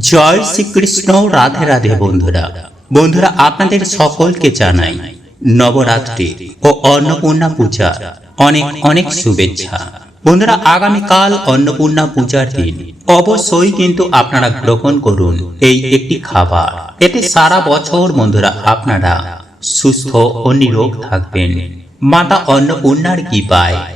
জয় শ্রীকৃষ্ণ, রাধে রাধে বন্ধুরা। বন্ধুরা, আপনাদের সকলকে জানাই নবরাত্রি ও অন্নপূর্ণা পূজা। অনেক অনেক শুভেচ্ছা। বন্ধুরা, আগামীকাল অন্নপূর্ণা পূজার দিন। অবশ্যই কিন্তু আপনারা গ্রহণ করুন এই একটি খাবার। এতে সারা বছর বন্ধুরা আপনারা সুস্থ ও নিরোগ থাকবেন। মাতা অন্নপূর্ণার কি পায়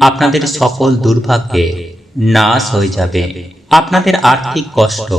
আপনাদের সকল দুর্ভাগ্যে নাশ হয়ে যাবে। আপনাদের আর্থিক কষ্ট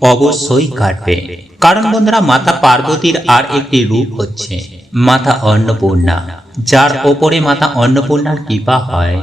অবশ্যই কাটবে। কারণ বন্ধুরা, মাতা পার্বতীর আর একটি রূপ হচ্ছে মাতা অন্নপূর্ণা, যার ওপরে মাতা অন্নপূর্ণার কৃপা হয়।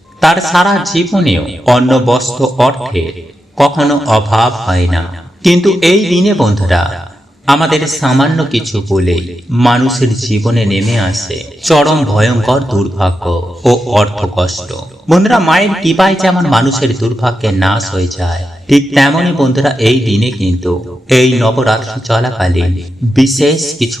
তার সারা জীবনেও অন্ন বস্ত্র অর্থে কখনো অভাব হয় না। কিন্তু এই দিনে বন্ধুরা, আমাদের সামান্য কিছু বলে মানুষের জীবনে নেমে আসে চরম ভয়ঙ্কর দুর্ভাগ্য ও অর্থ কষ্ট বন্ধুরা, মায়ের কৃপায় যেমন মানুষের দুর্ভাগ্যের নাশ হয়ে যায় ঠিক তেমনই বন্ধুরা, এই দিনে কিন্তু এই নবরাত্রি চলাকালীন বিশেষ কিছু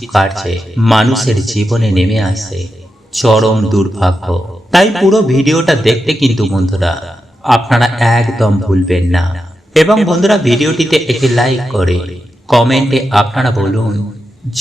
কার্যে মানুষের জীবনে নেমে আসে চরম দুর্ভাগ্য। তাই পুরো ভিডিওটা দেখতে কিন্তু বন্ধুরা, আপনারা একদম ভুলবেন না। এবং বন্ধুরা, ভিডিওটিতে একটি লাইক করে কমেন্টে আপনারা বলুন,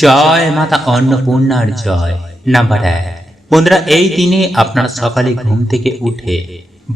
জয় মাতা অন্নপূর্ণার জয় নাম্বার এক। বন্ধুরা, এই দিনে আপনারা সকালে ঘুম থেকে উঠে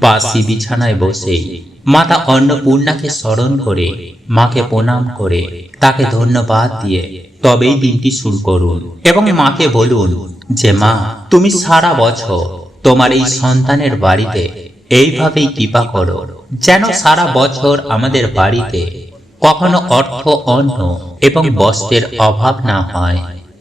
বাসি বিছানায় বসে মাতা অন্নপূর্ণাকে স্মরণ করে, মাকে প্রণাম করে, তাকে ধন্যবাদ দিয়ে তবেই দিনটি শুরু করুন। এবং মাকে বলুন যে, মা, তুমি সারা বছর তোমার এই সন্তানের বাড়িতে এইভাবেই কৃপা করো, যেন সারা বছর আমাদের বাড়িতে কখনো অর্থ, অন্ন এবং বস্ত্রের অভাব না হয়।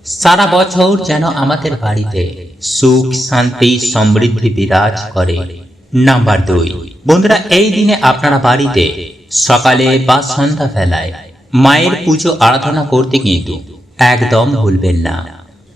সারা বছর যেন আমাদের বাড়িতে সুখ, শান্তি, সমৃদ্ধি বিরাজ করে। নাম্বার দুই। বন্ধুরা, এই দিনে আপনারা বাড়িতে সকালে বা সন্ধ্যা ফেলায় মায়ের পুজো, আরাধনা করতে কিন্তু একদম ভুলবেন না।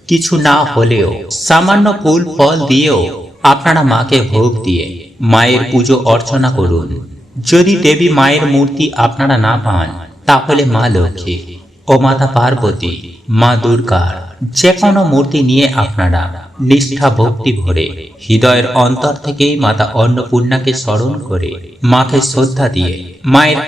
কিছু না হলেও সামান্য ফুল, ফল দিয়েও আপনারা মাকে ভোগ দিয়ে মায়ের পুজো অর্চনা করুন। যদি দেবী মায়ের মূর্তি আপনারা না পান, তাহলে মা লক্ষ্মী ও মাতা পার্বতী, মা দুর্গার যে কোনো মূর্তি নিয়ে আপনারা নিষ্ঠা ভক্তি ভরে, হৃদয়ের অন্তর থেকেই মাতা অন্নপূর্ণাকে স্মরণ করে, মাকে শ্রদ্ধা দিয়ে, মায়ের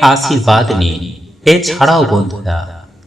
আশীর্বাদ নিন। এছাড়াও বন্ধুরা,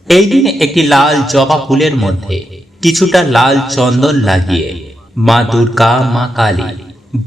এই দিনে একটি লাল জবা ফুলের মধ্যে কিছুটা লাল চন্দন লাগিয়ে মা দুর্গা, মা কালী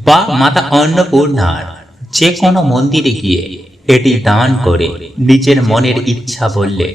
বা মাতা অন্নপূর্ণার যে কোনো মন্দিরে গিয়ে এটি দান করে নিজের মনের ইচ্ছা বললে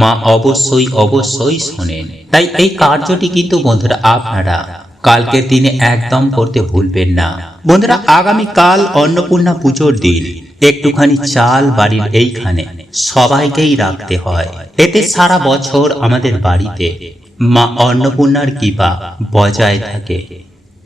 মা অবশ্যই অবশ্যই শোনেন। তাই এই কার্যটি কিন্তু বন্ধুরা আপনারা কালকের দিনে একদম করতে ভুলবেন না। বন্ধুরা আগামী কাল অন্নপূর্ণা পুজোর দিন। একটুখানি চাল বাড়ির এইখানে সবাইকেই রাখতে হয়। এতে সারা বছর আমাদের বাড়িতে মা অন্নপূর্ণার কৃপা বজায় থাকে।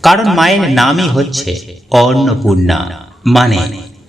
কারণ মায়ের নামই হচ্ছে অন্নপূর্ণা। মানে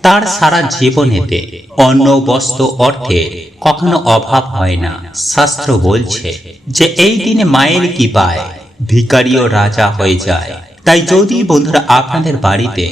তার সারা জীবনেতে অন্ন বস্ত্র অর্থে কখনো অভাব হয় না। শাস্ত্র বলছে যে, এই দিনে মায়ের কি পায় ভিকারিও রাজা হয়ে যায়। তাই যদি বন্ধুরা আপনাদের বাড়িতে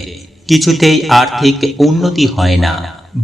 কিছুতেই আর্থিক উন্নতি হয় না,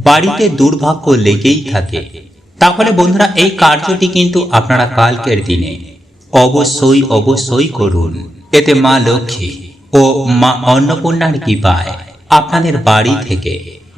বাড়িতে দুর্ভাগ্য লেগেই থাকে, তাহলে বন্ধুরা এই কার্যটি কিন্তু আপনারা কালকের দিনে অবশ্যই অবশ্যই করুন। এতে মা লক্ষ্মী ও মা অন্নপূর্ণার কি পায় আপনাদের বাড়ি থেকে,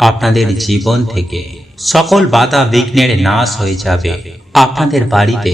আপনাদের জীবন থেকে সকল বাধা বিঘ্নের নাশ হয়ে যাবে। আপনাদের বাড়িতে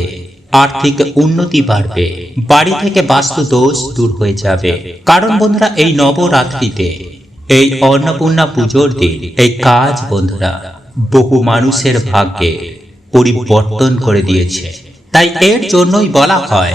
আর্থিক উন্নতি বাড়বে, বাড়ি থেকে বাস্তু দোষ দূর হয়ে যাবে। কারণ বন্ধুরা, এই নবরাত্রিতে, এই অন্নপূর্ণা পুজোর দিন, এই কাজ বন্ধুরা, বহু মানুষের ভাগ্যে পরিবর্তন করে দিয়েছে। তাই এর জন্যই বলা হয়,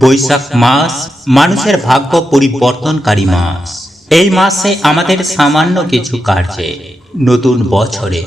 বৈশাখ মাস মানুষের ভাগ্য পরিবর্তনকারী মাস। এই মাসে আমাদের সামান্য কিছু কার্যে, নতুন বছরে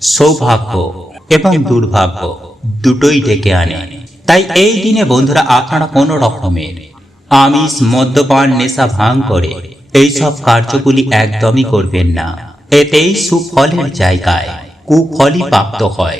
সৌভাগ্য এবং দুর্ভাগ্য দুটোই ডেকে আনে। তাই এই দিনে বন্ধুরা আপনারা কোনো রকমের আমিষ, মদ্যপান, নেশা ভাঙ করে এইসব কার্যগুলি একদমই করবেন না। এতেই সুফলের জায়গায় কুফলই প্রাপ্ত হয়।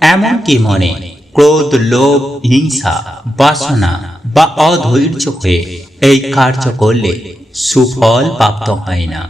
এমন কি মনে ক্রোধ, লোভ, হিংসা, বাসনা বা অধৈর্য হয়ে এই কার্য করলে সুফল প্রাপ্ত হয় না।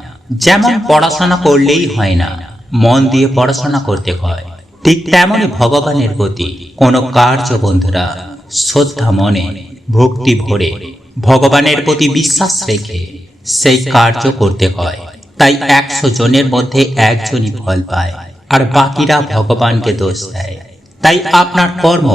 যেমন পড়াশোনা করলেই হয় না, মন দিয়ে পড়াশোনা করতে হয়। ঠিক তেমনই ভগবানের প্রতি কোনো কার্য বন্ধুরা শ্রদ্ধা মনে, ভক্তি ভরে ভগবানের প্রতি বিশ্বাস রেখে সেই কার্য করতে হয়। তাই একশো জনের মধ্যে একজনই ফল পায় আর বাকিরা ভগবানকে দোষ দেয়। তাই আপনার কর্ম,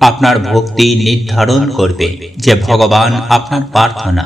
আপনার ভক্তি নির্ধারণ করবে যে ভগবান আপনার প্রার্থনা।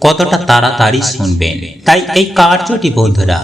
কতটা তাড়াতাড়ি শুনবেন। তাই এই কার্যটি বন্ধুরা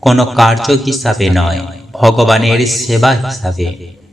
কোনো কার্য হিসাবে নয়। ভগবানের সেবা হিসাবে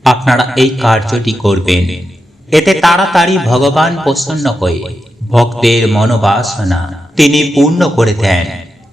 আপনারা এই কার্যটি করবেন। এতে তাড়াতাড়ি ভগবান প্রসন্ন হয়ে ভক্তের মনোবাসনা তিনি পূর্ণ করে দেন।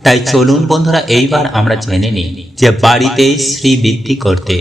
তাই চলুন বন্ধুরা, এইবার আমরা জেনে নিই যে বাড়িতে শ্রী বৃদ্ধি করতে,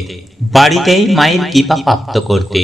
বাড়িতেই মায়ের কৃপা প্রাপ্ত করতে,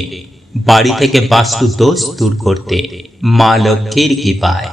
বাড়ি থেকে বাস্তু দোষ দূর করতে, মা লক্ষ্মীর কৃপায়,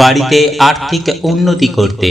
বাড়িতে আর্থিক উন্নতি করতে,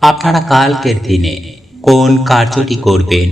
আপনারা কালকের দিনে কোন কার্যটি করবেন?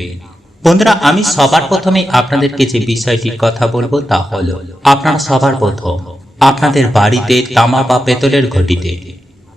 বন্ধুরা, আমি সবার প্রথমে আপনাদেরকে যে বিষয়টির কথা বলব তা হলো, আপনারা সবার প্রথম আপনাদের বাড়িতে তামা বা পেতলের ঘটিতে,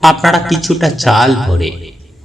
আপনারা কিছুটা চাল ভরে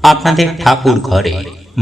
আপনাদের ঠাকুর ঘরে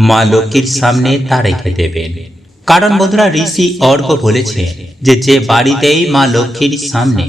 মা লক্ষ্মীর সামনে তা রেখে দেবেন। কারণ বন্ধুরা, ঋষি অর্ঘ বলেছে যে যে বাড়িতেই মা লক্ষ্মীর সামনে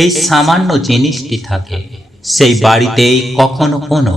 এই সামান্য জিনিসটি থাকে, সেই বাড়িতেই কখনো কোনো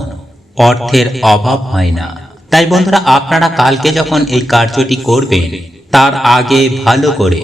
অর্থের অভাব হয় না। তাই বন্ধুরা, আপনারা কালকে যখন এই কার্যটি করবেন, তার আগে ভালো করে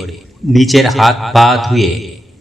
নিজের হাত পা ধুয়ে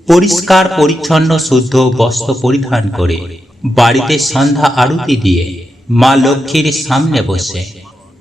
পরিষ্কার, পরিচ্ছন্ন, শুদ্ধ বস্ত্র পরিধান করে বাড়িতে সন্ধ্যা আরতি দিয়ে মা লক্ষ্মীর সামনে বসে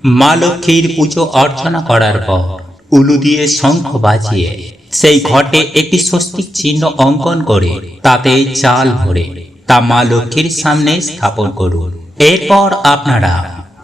মা লক্ষ্মীর পুজো অর্চনা করার পর উলু দিয়ে শঙ্খ বাজিয়ে সেই ঘটে একটি স্বস্তিক চিহ্ন অঙ্কন করে তাতে চাল ভরে তা মা লক্ষ্মীর সামনে স্থাপন করুন। এরপর আপনারা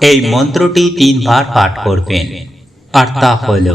এই মন্ত্রটি তিনবার পাঠ করবেন। আর তা হল,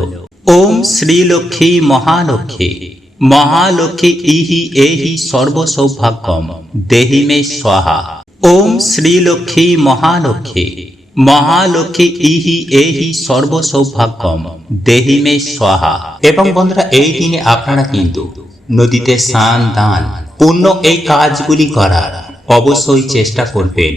ওম শ্রীলক্ষ্মী মহালক্ষ্মী মহালক্ষ্মী ইহি এহি সর্বসৌভাগ্যম, দেহি মে স্বাহা। ওম শ্রীলক্ষ্মী মহালক্ষ্মী মহালক্ষ্মী ইহি এহি সর্বসৌভাগ্যম, দেহি মে স্বাহা। এবং বন্ধুরা, এই দিনে আপনারা কিন্তু নদীতে স্নান, দান, পুণ্য এই কাজগুলি করার অবশ্যই চেষ্টা করবেন।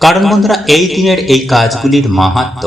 কারণ বন্ধুরা, এই দিনের এই কাজগুলির মাহাত্ম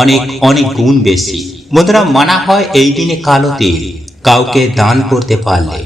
অনেক অনেক গুণ বেশি। বন্ধুরা, মানা হয় এই দিনে কালো তিল। কাউকে দান করতে পারলে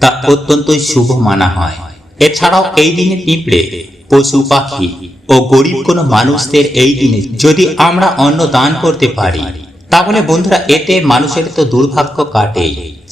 তা অত্যন্তই শুভ মানা হয়। এছাড়াও এই দিনে পিঁপড়ে, পশু পাখি ও গরিব কোনো মানুষদের এই দিনে যদি আমরা অন্ন দান করতে পারি, তাহলে বন্ধুরা, এতে মানুষের তো দুর্ভাগ্য কাটে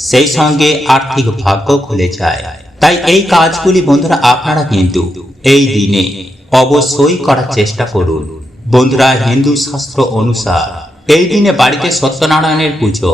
সেই সঙ্গে আর্থিক ভাগ্য খুলে যায়। তাই এই কাজগুলি বন্ধুরা আপনারা কিন্তু এই দিনে অবশ্যই করার চেষ্টা করুন। বন্ধুরা হিন্দু শাস্ত্র অনুসার এই দিনে বাড়িতে সত্যনারায়ণের পুজো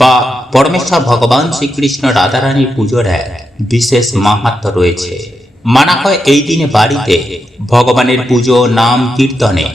বা পরমেশ্বর ভগবান শ্রীকৃষ্ণ রাধারানীর পুজোর এক বিশেষ মাহাত্ম রয়েছে। মানা হয় এই দিনে বাড়িতে ভগবানের পুজো, নাম, কীর্তনে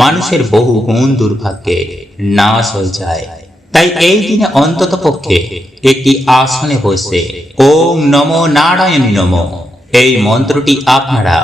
মানুষের বহু গুণ দুর্ভাগ্যে নাশ হয়ে যায়। তাই এই দিনে অন্তত পক্ষে একটি আসনে বসে ওম নমো নারায়ণ নম। এই মন্ত্রটি আপনারা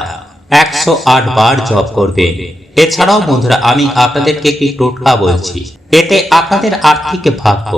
একশো আট বার জপ করবেন। এছাড়াও বন্ধুরা, আমি আপনাদেরকে একটি টোটকা বলছি, এতে আপনাদের আর্থিক ভাগ্য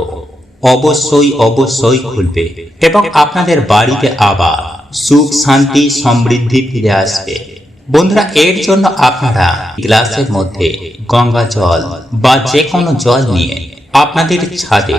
অবশ্যই অবশ্যই খুলবে এবং আপনাদের বাড়িতে আবার সুখ, শান্তি, সমৃদ্ধি ফিরে আসবে। বন্ধুরা, এর জন্য আপনারা গ্লাসের মধ্যে গঙ্গা জল বা যে কোনো জল নিয়ে আপনাদের ছাদে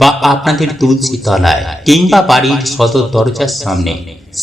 বা আপনাদের তুলসী তলায় কিংবা বাড়ির সদর দরজার সামনে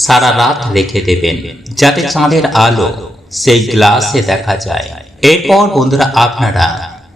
সারা রাত রেখে দেবেন, যাতে চাঁদের আলো সেই গ্লাসে দেখা যায়। এরপর বন্ধুরা, আপনারা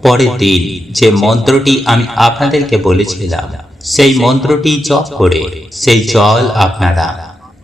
পরের দিন যে মন্ত্রটি আমি আপনাদেরকে বলেছিলাম, সেই মন্ত্রটি জপ করে সেই জল আপনারা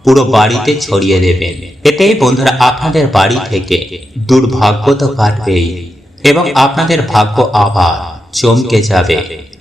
পুরো বাড়িতে ছড়িয়ে দেবেন। এতে বন্ধুরা, আপনাদের বাড়ি থেকে দুর্ভাগ্য তো কাটবেই এবং আপনাদের ভাগ্য আবার চমকে যাবে।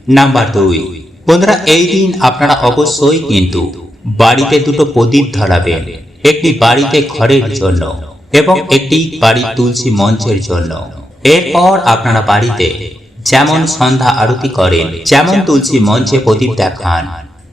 নাম্বার দুই। বন্ধুরা, এই দিন আপনারা অবশ্যই কিন্তু বাড়িতে দুটো প্রদীপ ধরাবেন। একটি বাড়িতে ঘরের জন্য এবং একটি বাড়ির তুলসী মঞ্চের জন্য। এরপর আপনারা বাড়িতে যেমন সন্ধ্যা আরতি করেন, যেমন তুলসী মঞ্চে প্রদীপ দেখান,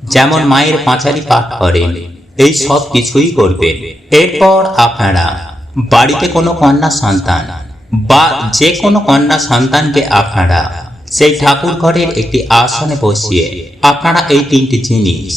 যেমন মায়ের পাঁচালি পাঠ করেন, এই সব কিছুই করবেন। এরপর আপনারা বাড়িতে কোনো কন্যা সন্তান বা যে কোনো কন্যা সন্তানকে আপনারা সেই ঠাকুর ঘরের একটি আসনে বসিয়ে আপনারা এই তিনটি জিনিস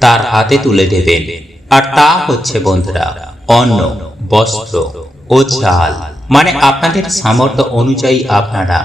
তার হাতে তুলে দেবেন। আর তা হচ্ছে বন্ধুরা, অন্ন, বস্ত্র ও চাল মানে আপনাদের সামর্থ্য অনুযায়ী আপনারা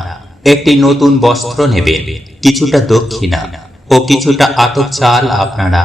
একটি নতুন বস্ত্র নেবেন, কিছুটা দক্ষিণা ও কিছুটা আতপ চাল আপনারা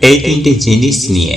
এই তিনটি জিনিস নিয়ে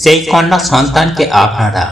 সেই কন্যা সন্তানকে আপনারা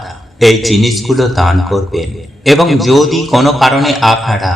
এই জিনিসগুলো দান করবেন। এবং যদি কোনো কারণে আপনারা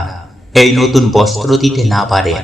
এই নতুন বস্ত্র দিতে না পারে।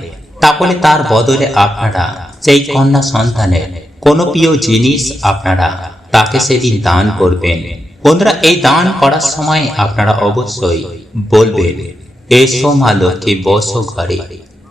তাহলে তার বদলে আপনারা, সেই কন্যা সন্তানের কোনো প্রিয় জিনিস আপনারা, তাকে সেদিন দান করবেন। বন্ধুরা, এই দান করার সময় আপনারা অবশ্যই বলবেন, এসো মা লক্ষ্মী, বসো ঘরে।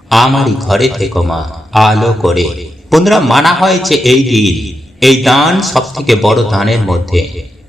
আমারই ঘরে থেকো মা, আলো করে। বন্ধুরা, মানা হয় যে এই দিন, এই দান সব থেকে বড় দানের মধ্যে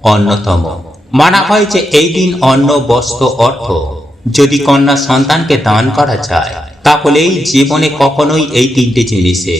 অন্যতম। মানা হয় যে এই দিন অন্ন, বস্ত্র, অর্থ যদি কন্যা সন্তানকে দান করা যায়, তাহলে এই জীবনে কখনোই এই তিনটে জিনিসে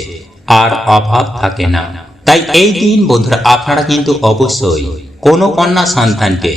আর অভাব থাকে না। তাই এই দিন বন্ধুরা, আপনারা কিন্তু অবশ্যই কোনো কন্যা সন্তানকে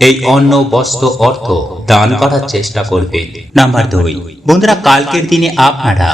এই অন্ন, বস্ত্র, অর্থ দান করার চেষ্টা করবেন। নাম্বার দুই, বন্ধুরা, কালকের দিনে আপনারা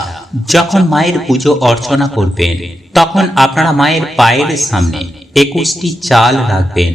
যখন মায়ের পুজো অর্চনা করবেন, তখন আপনারা মায়ের পায়ের সামনে একুশটি চাল রাখবেন।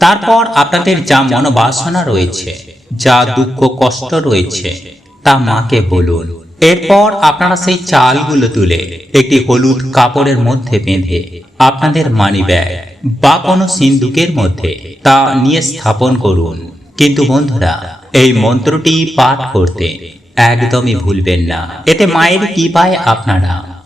তারপর আপনাদের যা মনোবাসনা রয়েছে যা দুঃখ, কষ্ট রয়েছে, তা মাকে বলুন। এরপর আপনারা সেই চালগুলো তুলে একটি হলুদ কাপড়ের মধ্যে বেঁধে আপনাদের মানি ব্যাগ বা কোনো সিন্ধুকের মধ্যে তা নিয়ে স্থাপন করুন। কিন্তু বন্ধুরা, এই মন্ত্রটি পাঠ করতে একদমই ভুলবেন না। এতে মায়ের কি পায় আপনারা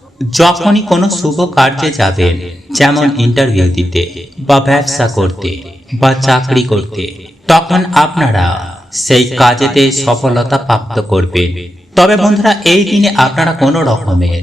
যখনই কোনো শুভ কার্যে যাবেন, যেমন ইন্টারভিউ দিতে বা ব্যবসা করতে বা চাকরি করতে, তখন আপনারা সেই কাজেতে সফলতা প্রাপ্ত করবেন তবে বন্ধুরা, এই দিনে আপনারা কোনো রকমের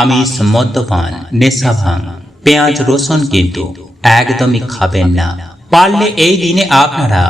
আমিষ, মদ্যপান নেশা ভাঙ পেঁয়াজ, রসুন কিন্তু একদমই খাবেন না। পারলে এই দিনে আপনারা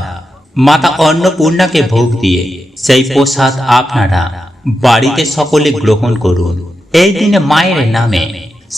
মাতা অন্নপূর্ণাকে ভোগ দিয়ে সেই প্রসাদ আপনারা বাড়িতে সকলে গ্রহণ করুন। এই দিনে মায়ের নামে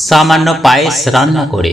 সামান্য পায়েস রান্না করে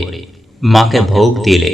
মাকে ভোগ দিলে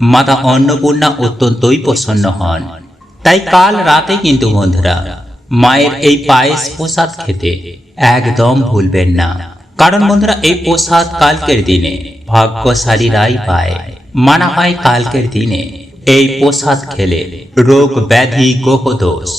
মাতা অন্নপূর্ণা অত্যন্তই প্রসন্ন হন। তাই কাল রাতে কিন্তু বন্ধুরা, মায়ের এই পায়েস প্রসাদ খেতে একদম ভুলবেন না। কারণ বন্ধুরা, এই প্রসাদ কালকের দিনে ভাগ্যশালীরাই পায়। মানা হয় কালকের দিনে এই প্রসাদ খেলে রোগ ব্যাধি গ্রহদোষ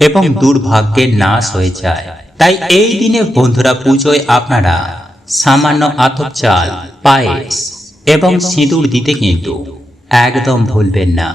এবং দুর্ভাগ্যের নাশ হয়ে যায়। তাই এই দিনে বন্ধুরা পুজোয় আপনারা সামান্য আতপ চাল, পায়েস এবং সিঁদুর দিতে কিন্তু একদম ভুলবেন না।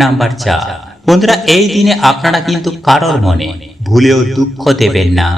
নাম্বার চার বন্ধুরা, এই দিনে আপনারা কিন্তু কারোর মনে ভুলেও দুঃখ দেবেন না।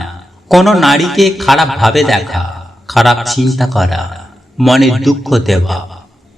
কোনো নারীকে খারাপ ভাবে দেখা, খারাপ চিন্তা করা মনে দুঃখ দেওয়া।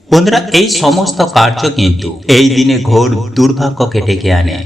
বন্ধুরা, এই সমস্ত কার্য কিন্তু এই দিনে ঘোর দুর্ভাগ্যকে ডেকে আনে।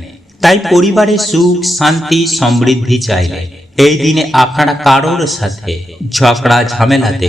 তাই পরিবারে সুখ, শান্তি, সমৃদ্ধি চাইলে এই দিনে আপনারা কারোর সাথে ঝগড়া, ঝামেলাতে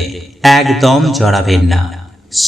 একদম জড়াবেন না।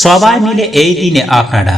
সবাই মিলে এই দিনে আপনারা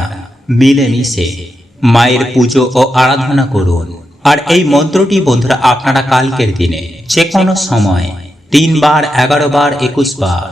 মিলেমিশে মায়ের পুজো ও আরাধনা করুন। আর এই মন্ত্রটি বন্ধুরা আপনারা কালকের দিনে যে কোনো সময় তিনবার এগারো বার একুশ বার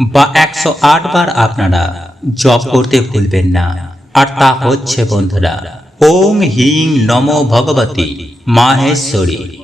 বা একশো আট বার আপনারা জপ করতে ভুলবেন না। আর তা হচ্ছে বন্ধুরা, ওম হিং নম ভগবতী মাহেশ্বরী।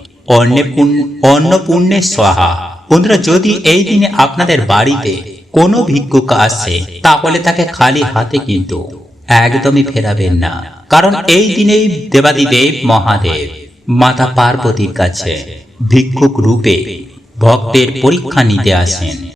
অন্নপূর্ণে স্বাহা। বন্ধুরা, যদি এই দিনে আপনাদের বাড়িতে কোনো ভিক্ষুক আসে, তাহলে তাকে খালি হাতে কিন্তু একদমই ফেরাবেন না। কারণ এই দিনেই দেবাদিদেব মহাদেব, মাতা পার্বতীর কাছে ভিক্ষুক রূপে ভক্তের পরীক্ষা নিতে আসেন।